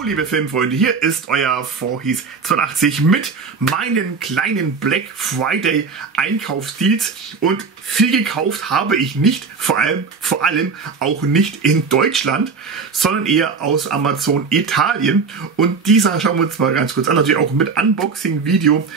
Hallo liebe Filmfreunde, hier ist euer Vorhies 82 mit meinen kleinen Black Friday Einkaufsdeals und viel gekauft habe ich nicht, vor allem, vor allem auch nicht in Deutschland, sondern eher aus Amazon Italien und dieser schauen wir uns mal ganz kurz an, natürlich auch mit Unboxing Video.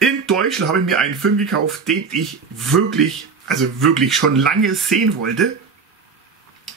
In Deutschland habe ich mir einen Film gekauft, den ich wirklich, also wirklich schon lange sehen wollte.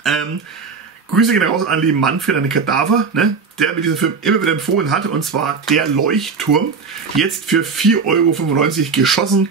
Ähm, Grüße gehen raus an lieben Manfred, einen Kadaver, ne, der mir diesen Film immer wieder empfohlen hat, und zwar Der Leuchtturm. Jetzt für 4,95 Euro geschossen.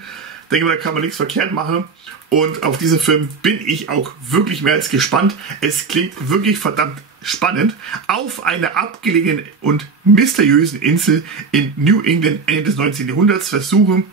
Denke mal, da kann man nichts verkehrt machen. Und auf diesen Film bin ich auch wirklich mehr als gespannt. Es klingt wirklich verdammt spannend. Auf einer abgelegenen und mysteriösen Insel in New England Ende des 19. Jahrhunderts versuchen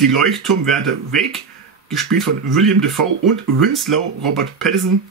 die Leuchtturmwärter Wake, gespielt von William Defoe und Winslow Robert Pattinson,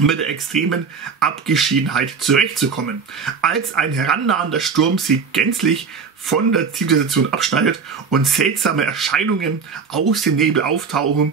mit der extremen Abgeschiedenheit zurechtzukommen. Als ein herannahender Sturm sie gänzlich von der Zivilisation abschneidet und seltsame Erscheinungen aus dem Nebel auftauchen,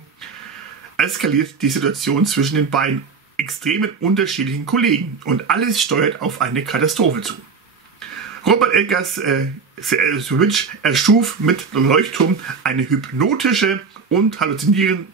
eskaliert die Situation zwischen den beiden extremen unterschiedlichen Kollegen und alles steuert auf eine Katastrophe zu. Robert Eggers äh, erschuf mit Leuchtturm eine hypnotische und halluzinierende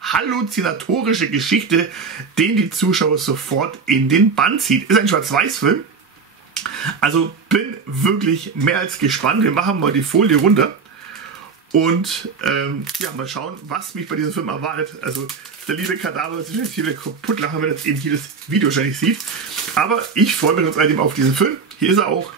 halluzinatorische Geschichte, den die Zuschauer sofort in den Bann zieht. Ist ein Schwarz-Weiß-Film. Also bin wirklich mehr als gespannt. Wir machen mal die Folie runter. Und ähm, ja, mal schauen, was mich bei diesem Film erwartet. Also der liebe Kadaver wird sich viele kaputt lachen, wenn er eben hier das Video wahrscheinlich sieht. Aber ich freue mich trotzdem auf diesen Film. Hier ist er auch.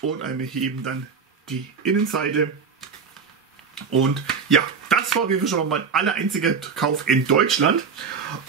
Und einmal hier eben dann die Innenseite. Und ja, das war wie schon mal mein aller einziger Kauf in Deutschland.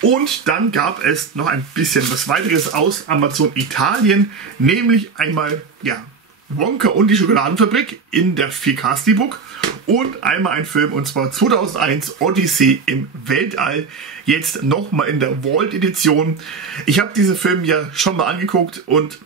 Und dann gab es noch ein bisschen was weiteres aus Amazon Italien, nämlich einmal, ja, Wonka und die Schokoladenfabrik in der 4K Steelbook und einmal ein Film und zwar 2001 Odyssey im Weltall, jetzt nochmal in der Vault Edition. Ich habe diesen Film ja schon mal angeguckt und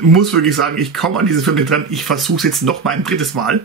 muss wirklich sagen, ich komme an diesen Film nicht dran. Ich versuche es jetzt nochmal ein drittes Mal.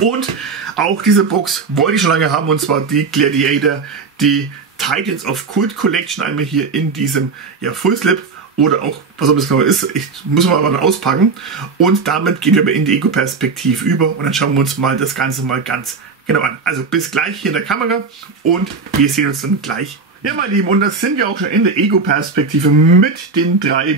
Und auch diese Box wollte ich schon lange haben und zwar die Gladiator, die Titans of Cult Collection einmal hier in diesem ja, Full Slip oder auch, was auch das genau ist, ich muss mal aber auspacken und damit gehen wir in die Ego-Perspektive über und dann schauen wir uns mal das Ganze mal ganz genau an. Also bis gleich hier in der Kamera und wir sehen uns dann gleich ja, meine Lieben, und das sind wir auch schon in der Ego-Perspektive mit den drei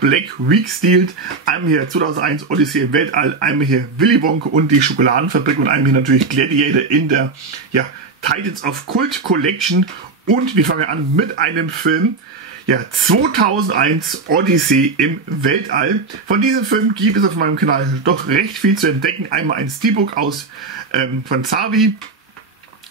Black Week Steals. Einmal hier 2001 Odyssey im Weltall, einmal hier Willy Wonka und die Schokoladenfabrik und einmal hier natürlich Gladiator in der ja, Titans of Cult Collection. Und wir fangen an mit einem Film, ja, 2001 Odyssey im Weltall. Von diesem Film gibt es auf meinem Kanal doch recht viel zu entdecken. Einmal ein Steelbook aus ähm, von Zavi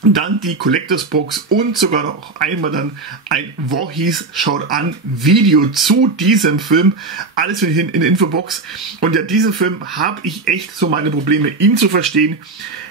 dann die Collectors Box und sogar noch einmal dann ein Voorhees schaut an Video zu diesem Film. Alles in, in der Infobox. Und ja, diesen Film habe ich echt so meine Probleme, ihn zu verstehen.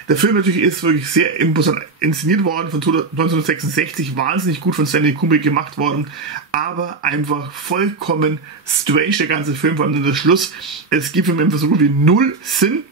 Der Film natürlich ist wirklich sehr imposant inszeniert worden von 1966, wahnsinnig gut von Stanley Kubrick gemacht worden, aber einfach vollkommen strange der ganze Film, vor allem der Schluss. Es gibt für mich so gut wie null Sinn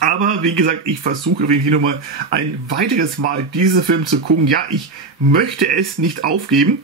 aber wie gesagt, ich versuche hier nochmal ein weiteres Mal diesen Film zu gucken. Ja, ich möchte es nicht aufgeben.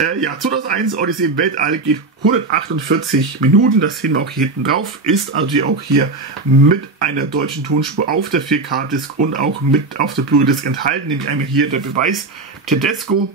Äh, ja, 2001 Odyssey im Weltall geht 148 Minuten. Das sehen wir auch hier hinten drauf. Ist also auch hier mit einer deutschen Tonspur auf der 4K-Disc und auch mit auf der Blu-ray-Disc enthalten. Nämlich einmal hier der Beweis Tedesco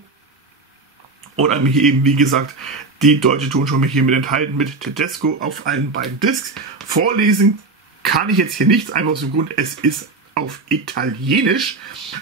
und einmal hier eben, wie gesagt, die deutsche Tonspur hier mit enthalten mit Tedesco auf allen beiden Discs. Vorlesen kann ich jetzt hier nichts, einfach aus dem Grund, es ist auf Italienisch.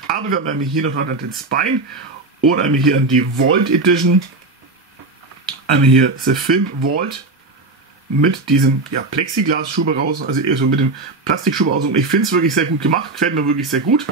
Aber wir haben hier noch den Spine und einmal hier die Vault Edition. Einmal hier The Film Vault mit diesem ja, Plexiglas-Schuber raus, also eher so mit dem Plastikschuber aus. Und ich finde es wirklich sehr gut gemacht, gefällt mir wirklich sehr gut.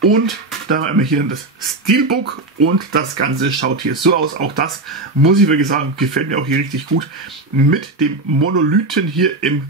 Und dann haben wir hier das Steelbook und das Ganze schaut hier so aus. Auch das muss ich wirklich sagen, gefällt mir auch hier richtig gut. Mit dem Monolithen hier im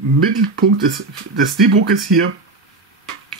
Mittelpunkt des, des Steelbooks hier.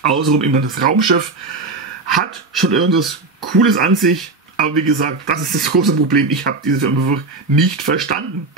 Außenrum immer das Raumschiff. Hat schon irgendwas Cooles an sich. Aber wie gesagt, das ist das große Problem. Ich habe diese Film einfach nicht verstanden.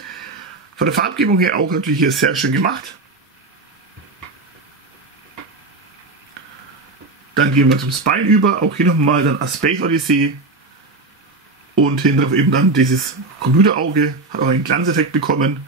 Von der Farbgebung her auch natürlich hier sehr schön gemacht. Dann gehen wir zum Spine über. Auch hier nochmal dann A Space Odyssey. Und hinten drauf eben dann dieses Computerauge. Hat auch einen Glanzeffekt bekommen.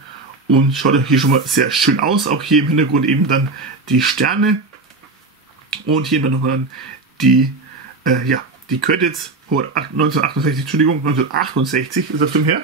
Und schaut hier schon mal sehr schön aus. Auch hier im Hintergrund eben dann die Sterne und hier dann die, äh, ja, die Credits. 1968, Entschuldigung, 1968 ist der Film her.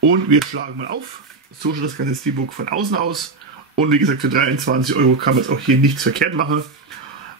Und wir schlagen mal auf. So schaut das ganze Steelbook von außen aus. Und wie gesagt, für 23 Euro kann man jetzt auch hier nichts verkehrt machen.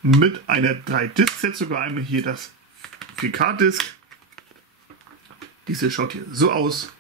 Mit einer 3-Disc-Set sogar einmal hier das 4K-Disc. Diese schaut hier so aus.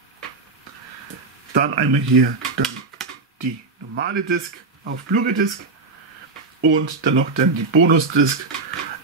Dann einmal hier dann die normale Disc auf Blu-ray-Disc. Und dann noch dann die Bonus-Disc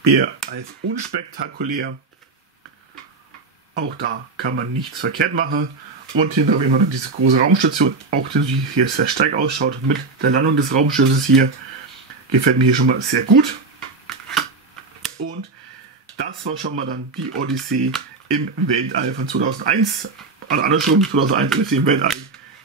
eher als unspektakulär. Auch da kann man nichts verkehrt machen. Und hier haben wir noch diese große Raumstation, auch die hier sehr stark ausschaut mit der Landung des Raumschiffes hier. Gefällt mir hier schon mal sehr gut. Und das war schon mal dann die Odyssee im Weltall von 2001. Also andersrum, 2001 Odyssee im Weltall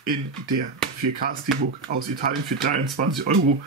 in der 4K Steelbook aus Italien für 23 Euro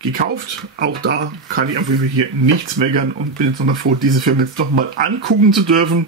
gekauft. Auch da kann ich auf jeden hier nichts meckern und bin jetzt nochmal froh, diese Filme jetzt nochmal angucken zu dürfen.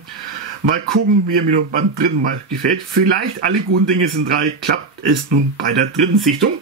Mal gucken, wie er mir beim dritten Mal gefällt. Vielleicht alle guten Dinge sind drei, klappt es nun bei der dritten Sichtung.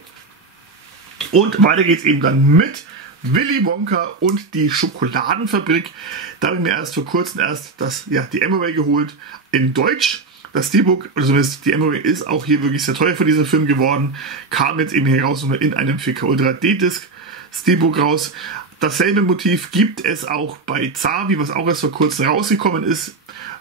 Und weiter geht es eben dann mit Willy Wonka und die Schokoladenfabrik. Da habe ich mir erst vor kurzem erst das, ja, die Emaway geholt in Deutsch. Das Steelbook, oder zumindest die Emaway ist auch hier wirklich sehr teuer für diesen Film geworden. Kam jetzt eben heraus in einem 4K Ultra D-Disc Steelbook raus. Dasselbe Motiv gibt es auch bei Zavi, was auch erst vor kurzem rausgekommen ist.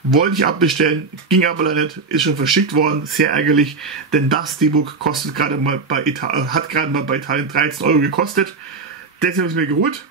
Wollte ich abbestellen, ging aber leider nicht, ist schon verschickt worden, sehr ärgerlich, denn das Steelbook kostet gerade mal bei Italien, hat gerade mal bei Italien 13 Euro gekostet. Deswegen habe ich es mir geholt.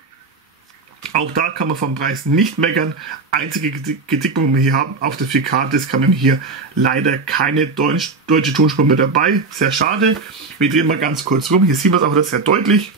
Auch da kann man vom Preis nicht meckern. Einzige Kritik, die wir hier haben, auf der 4K-Disc haben wir hier leider keine deutsch, deutsche Tonspur mit dabei. Sehr schade. Wir drehen mal ganz kurz rum. Hier sieht man es auch das sehr deutlich.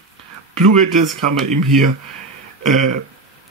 Blu-ray-Disc haben wir eben hier äh,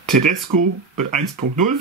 Tedesco mit 1.0,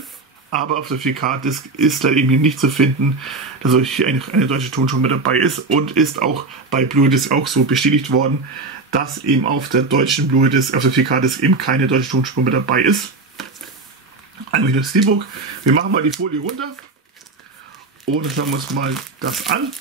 aber auf der 4K-Disc ist da eben nicht zu finden, dass eine, eine deutsche Tonspur mit dabei ist und ist auch bei Blu-ray-Disc auch so bestätigt worden, dass eben auf der deutschen Blu-ray-Disc, auf der 4K-Disc eben keine deutsche Tonspur mit dabei ist. Einmal das Steelbook. Wir machen mal die Folie runter und dann schauen wir uns mal das an.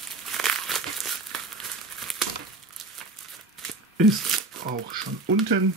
Ist auch schon unten.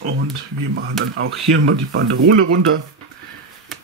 Und wir machen dann auch hier mal die Banderole runter,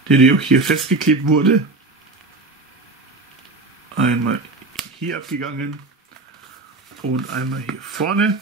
die auch hier festgeklebt wurde. Einmal hier abgegangen und einmal hier vorne.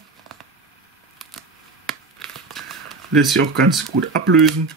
Lässt sich auch ganz gut ablösen.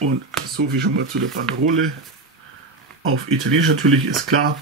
Und so viel schon mal zu der Banderole. Auf Italienisch natürlich ist klar.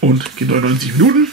Und geht 99 Minuten.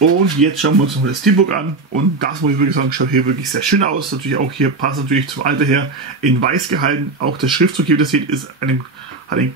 Und jetzt schauen wir uns noch das Steelbook an. Und das muss ich wirklich sagen, schaut hier wirklich sehr schön aus. Natürlich auch hier passt natürlich zum Alter her in weiß gehalten. Auch der Schriftzug, hier, das seht, ist einem, hat einen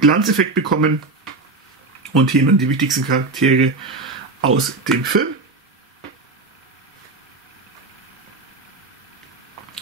Glanzeffekt bekommen. Und hier dann die wichtigsten Charaktere aus dem Film.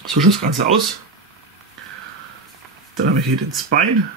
So schaut das Ganze aus. Dann haben wir hier den Spine,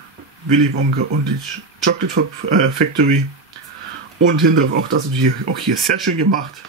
Willy Wonka und die Chocolate Factory. Und hinter auch das natürlich auch hier sehr schön gemacht.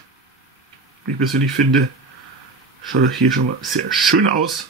Wie ich persönlich finde, schaut hier schon mal sehr schön aus.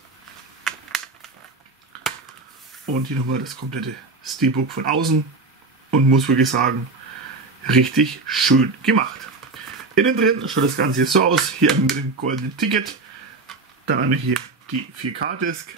Und hier nochmal das komplette Steelbook von außen. Und muss wirklich sagen, richtig schön gemacht. Innen drin schaut das Ganze jetzt so aus. Hier mit dem goldenen Ticket. Dann einmal hier die 4K-Disc.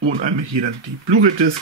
Und einmal hier dann die Blu-ray-Disc.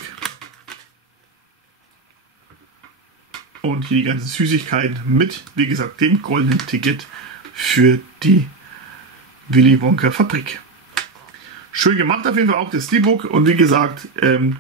Und hier die ganzen Süßigkeiten mit, wie gesagt, dem goldenen Ticket für die Willy Wonka Fabrik. Schön gemacht auf jeden Fall auch das Steelbook und wie gesagt, ähm,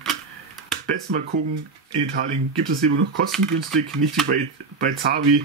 besten mal gucken, in Italien gibt es das Steelbook noch kostengünstig, nicht wie bei, bei Zavi.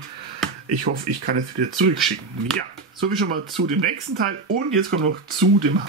Ich hoffe, ich kann es wieder zurückschicken. Ja, so wie schon mal zu dem nächsten Teil und jetzt kommen wir noch zu dem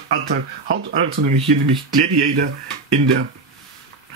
Hauptattraktion, nämlich hier nämlich Gladiator in der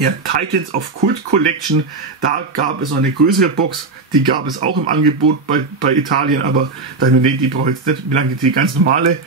ja, Titans of Cult Collection. Da gab es noch eine größere Box, die gab es auch im Angebot bei, bei Italien, aber da ich mir, nee, die brauche ich jetzt nicht, lange die ganz normale.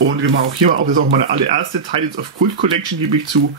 Und wir machen auch hier auch, das ist auch meine allererste Titans of Cult Collection, gebe ich zu.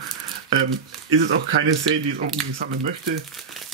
Ähm, ist es auch keine Serie, die ich auch unbedingt sammeln möchte,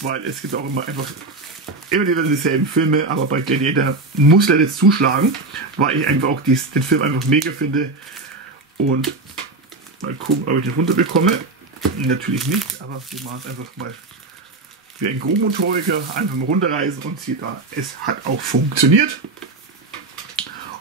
weil es gibt auch immer einfach immer wieder dieselben Filme, aber bei Gladiator muss er jetzt zuschlagen, weil ich einfach auch dies, den Film einfach mega finde. Und mal gucken, ob ich den runterbekomme. Natürlich nicht, aber wir machen es einfach mal wie ein Grobmotoriker. Einfach mal runterreißen und sieht da, es hat auch funktioniert.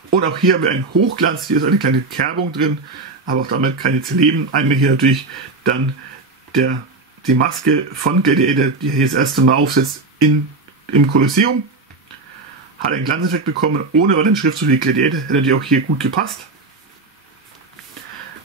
Und auch hier haben wir einen Hochglanz, hier ist eine kleine Kerbung drin, aber auch damit kann jetzt leben. Einmal hier natürlich dann der, die Maske von Gladiator, die er hier das erste Mal aufsetzt in, im Kolosseum. Hat einen Glanzeffekt bekommen, ohne weil den Schriftzug wie Gladiator hätte natürlich auch hier gut gepasst.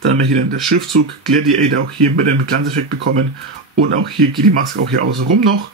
Dann haben wir hier dann der Schriftzug Gladiator auch hier mit einem Glanzeffekt bekommen und auch hier geht die Maske auch hier außen rum noch.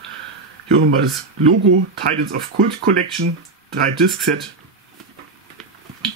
Hier nochmal das Logo Titans of Cult Collection, 3 Disc Set.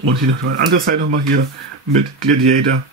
Und hier noch eine andere Seite nochmal hier mit Gladiator.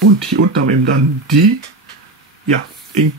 Und hier unten haben wir eben dann die ja, in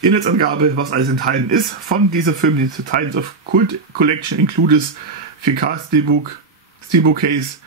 Inhaltsangabe, was alles enthalten ist von dieser Film, die Titans of Cult Collection includes 4K Steelbook, Steelbook Case,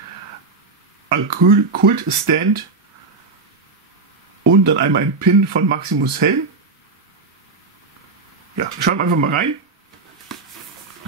Kult Stand und dann einmal ein Pin von Maximus Helm. Ja, schauen wir einfach mal rein.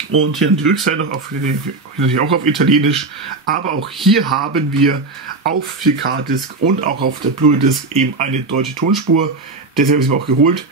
Und hier an die Rückseite noch auf, natürlich auch auf Italienisch. Aber auch hier haben wir auf 4K-Disc und auch auf der Blu-ray-Disc eben eine deutsche Tonspur. Deshalb ist mir auch geholt.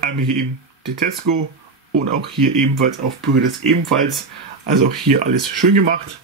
Einmal hier eben Detesco und auch hier ebenfalls auf Blu-ray-Disc ebenfalls. Also auch hier alles schön gemacht.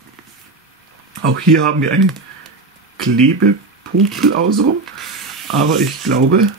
Auch hier haben wir einen Klebepopel außenrum. Aber ich glaube,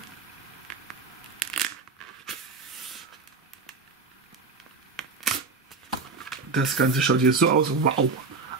das Ganze schaut hier so aus. Wow!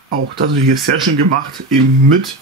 Auch das ist hier sehr schön gemacht, eben mit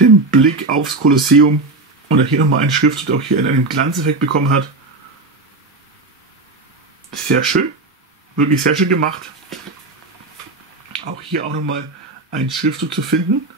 dem Blick aufs Kolosseum. Und hier nochmal ein Schriftzug, auch hier in einem Glanzeffekt bekommen hat. Sehr schön. Wirklich sehr schön gemacht. Auch hier auch nochmal ein Schriftzug zu finden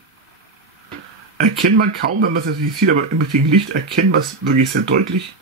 erkennt man kaum, wenn man es natürlich sieht, aber im richtigen Licht erkennt man es wirklich sehr deutlich.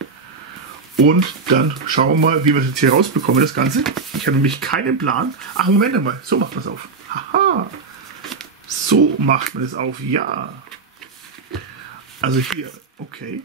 Und dann schauen wir mal, wie wir es jetzt hier rausbekommen, das Ganze. Ich habe nämlich keinen Plan. Ach, Moment mal, so macht man es auf. Haha. So macht man es auf, ja. Also hier, okay.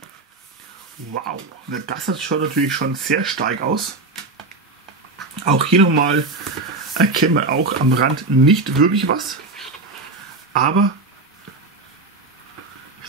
Wow, Na, das schaut natürlich schon sehr stark aus. Auch hier nochmal erkennt man auch am Rand nicht wirklich was. Aber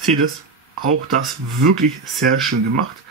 seht es, auch das wirklich sehr schön gemacht.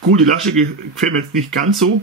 Gut, die Lasche gefällt mir jetzt nicht ganz so,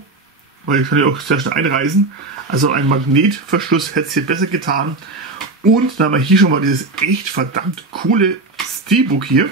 weil ich kann ja auch sehr schnell einreisen. Also ein Magnetverschluss hätte es hier besser getan. Und dann haben wir hier schon mal dieses echt verdammt coole Steelbook hier,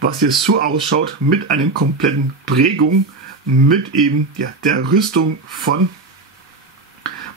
was hier so ausschaut mit einem kompletten Prägung, mit eben ja, der Rüstung von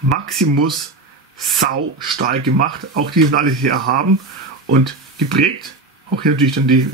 Maximus sau stark gemacht. Auch die sind alle hier haben und geprägt auch hier natürlich dann die,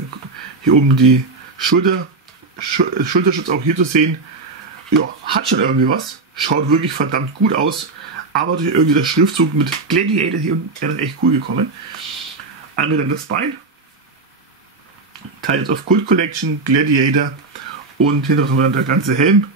hier oben die Schulter, Schulterschutz auch hier zu sehen. Ja, hat schon irgendwie was. Schaut wirklich verdammt gut aus. Aber durch irgendwie der Schriftzug mit Gladiator hier unten wäre echt cool gekommen. Einmal dann das Bein. Titans of Cult Collection, Gladiator und wir dann der ganze Helm.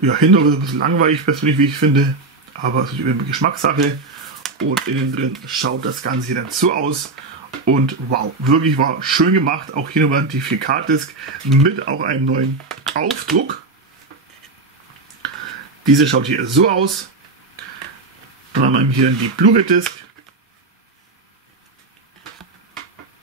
Ja, hinterher ist ein bisschen langweilig, persönlich, wie ich finde. Aber es ist über eine Geschmackssache. Und innen drin schaut das Ganze hier dann so aus. Und wow, wirklich war schön gemacht. Auch hier nochmal die 4K-Disc mit auch einem neuen Aufdruck. Diese schaut hier so aus. Dann haben wir hier die Blu-ray-Disc.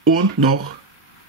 Und noch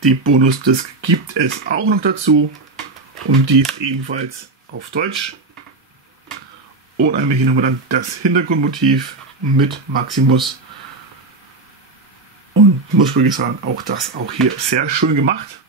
die Bonus-Disc gibt es auch noch dazu. Und die ist ebenfalls auf Deutsch. Und einmal hier nochmal dann das Hintergrundmotiv mit Maximus muss wirklich sagen, auch das auch hier sehr schön gemacht.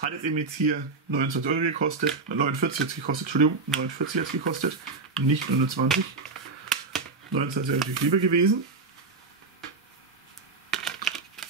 Hat jetzt eben jetzt hier 29 Euro gekostet, 49 jetzt gekostet, Entschuldigung, 49 jetzt gekostet, nicht 29. 29 wäre natürlich lieber gewesen.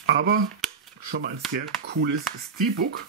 Aber schon mal ein sehr cooles Steelbook.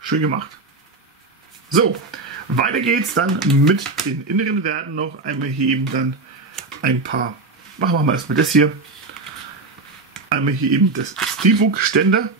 Schön gemacht. So, weiter geht's dann mit den inneren Werten noch. Einmal hier eben dann ein paar Machen wir mal erstmal das hier. Einmal hier eben das Steelbook-Ständer.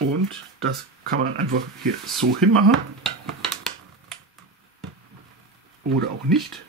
Und das kann man dann einfach hier so hinmachen. Oder auch nicht.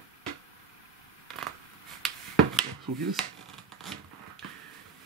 So geht es.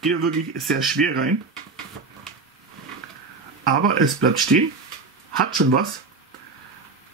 Geht wirklich sehr schwer rein. Aber es bleibt stehen. Hat schon was.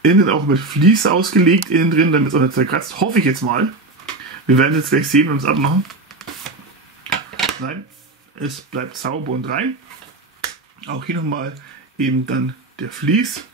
Innen auch mit Vlies ausgelegt, innen drin, damit es auch nicht zerkratzt. Hoffe ich jetzt mal. Wir werden jetzt gleich sehen und uns abmachen. Nein, es bleibt sauber und rein. Auch hier nochmal eben dann der Vlies.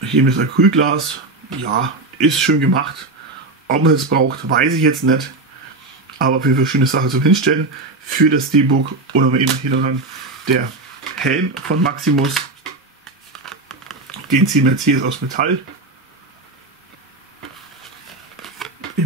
Hier das Acrylglas. Ja, ist schön gemacht. Ob man es braucht, weiß ich jetzt nicht. Aber jeden Fall schöne Sache zum Hinstellen für das. Und aber eben hier noch dann der Helm von Maximus. Den ziehen wir jetzt hier aus Metall.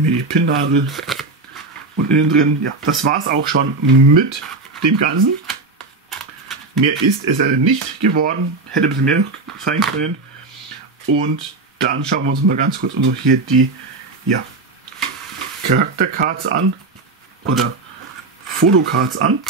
Hier die Pinnnadel. Und innen drin, ja, das war es auch schon mit dem Ganzen. Mehr ist es nicht geworden. Hätte ein bisschen mehr sein können. Und dann schauen wir uns mal ganz kurz unsere hier die ja, Charaktercards an. Oder Fotocards an.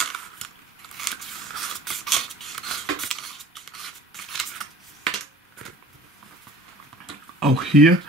Auch hier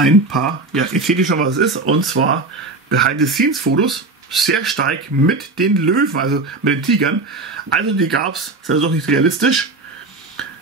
ein paar, ja, ich sehe schon, was es ist. Und zwar Behind-the-Scenes-Fotos sehr stark mit den Löwen, also mit den Tigern. Also die gab es, ist also doch nicht realistisch.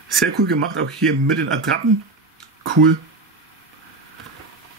Sehr cool gemacht, auch hier mit den Attrappen. Cool.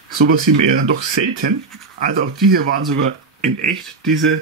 Sowas sieht man eher dann doch selten. Also auch die hier waren sogar in echt. Diese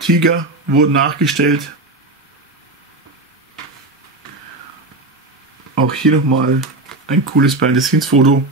Tiger wurden nachgestellt. Auch hier nochmal ein cooles Behind-the-Scenes-Foto.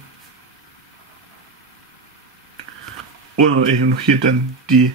Und noch hier dann die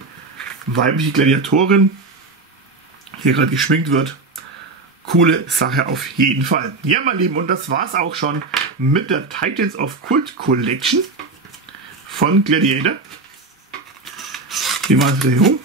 weibliche Gladiatorin, hier gerade geschminkt wird. Coole Sache auf jeden Fall. Ja, mein Lieben, und das war's auch schon mit der Titans of Cult Collection von Gladiator. Die machen hier um.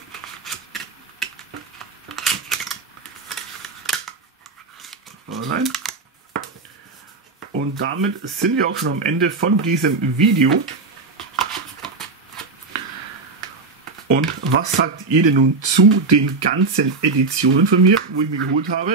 Und damit sind wir auch schon am Ende von diesem Video. Und was sagt ihr denn nun zu den ganzen Editionen von mir, wo ich mir geholt habe?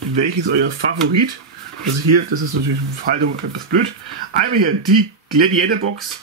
Welches euer Favorit? Also hier, das ist natürlich eine Verhaltung etwas blöd. Einmal hier die Gladiator Box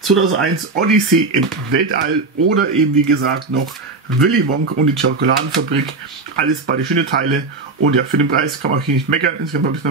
2001 Odyssey im Weltall oder eben wie gesagt noch Willy Wonka und die Schokoladenfabrik. Alles beide schöne Teile und ja, für den Preis kann man hier nicht meckern. Insgesamt habe ich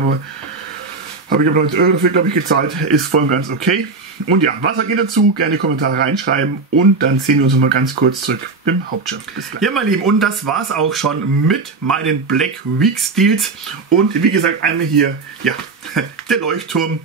habe ich aber 90 Euro dafür, glaube ich, gezahlt. Ist voll und ganz okay. Und ja, was ihr dazu? Gerne Kommentare reinschreiben und dann sehen wir uns mal ganz kurz zurück im Hauptschirm. Bis gleich. Ja, meine Lieben, und das war's auch schon mit meinen Black Week Steals. Und wie gesagt, einmal hier, ja, der Leuchtturm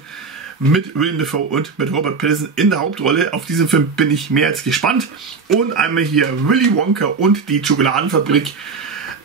mit Willem Dafoe und mit Robert Pattinson in der Hauptrolle. Auf diesen Film bin ich mehr als gespannt. Und einmal hier Willy Wonka und die Schokoladenfabrik.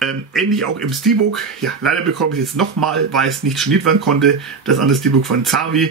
Ähm, ähnlich auch im Steelbook. Ja, leider bekomme ich es jetzt nochmal, weil es nicht storniert werden konnte. Das andere Steelbook von Zavi.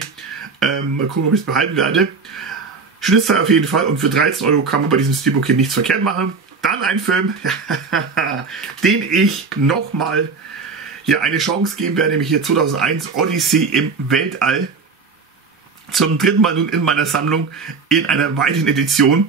Ähm, mal gucken, ob ich es behalten werde. Schönes Teil auf jeden Fall und für 13 Euro kann man bei diesem Steelbook hier nichts verkehrt machen. Dann ein Film, den ich nochmal ja, eine Chance geben werde, nämlich hier 2001 Odyssey im Weltall. Zum dritten Mal nun in meiner Sammlung in einer weiteren Edition.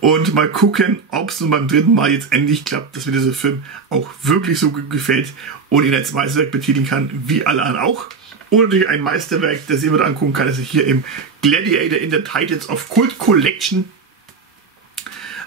Und mal gucken, ob es nun beim dritten Mal jetzt endlich klappt, dass mir dieser Film auch wirklich so gefällt und ihn als Meisterwerk betiteln kann, wie alle anderen auch. Und natürlich ein Meisterwerk, das ihr mir angucken kann, das ich hier im Gladiator in der Titans of Cult Collection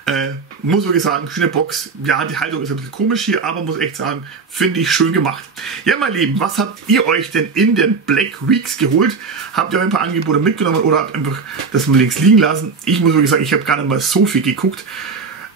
äh, muss wirklich sagen, schöne Box. Ja, die Haltung ist ein bisschen komisch hier, aber muss echt sagen, finde ich schön gemacht. Ja, mein Lieben, was habt ihr euch denn in den Black Weeks geholt? Habt ihr euch ein paar Angebote mitgenommen oder habt einfach das mal links liegen lassen? Ich muss wirklich sagen, ich habe gar nicht mal so viel geguckt.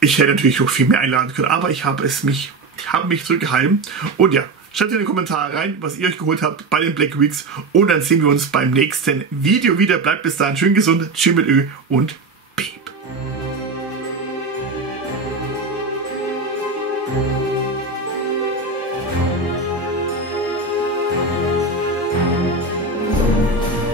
Ich hätte natürlich noch viel mehr einladen können, aber ich habe es mich, ich habe mich zurückgehalten. Und ja, Schreibt in die Kommentare rein, was ihr euch geholt habt bei den Black Weeks. Und dann sehen wir uns beim nächsten Video wieder. Bleibt bis dahin schön gesund. Tschüss mit Ö und Piep.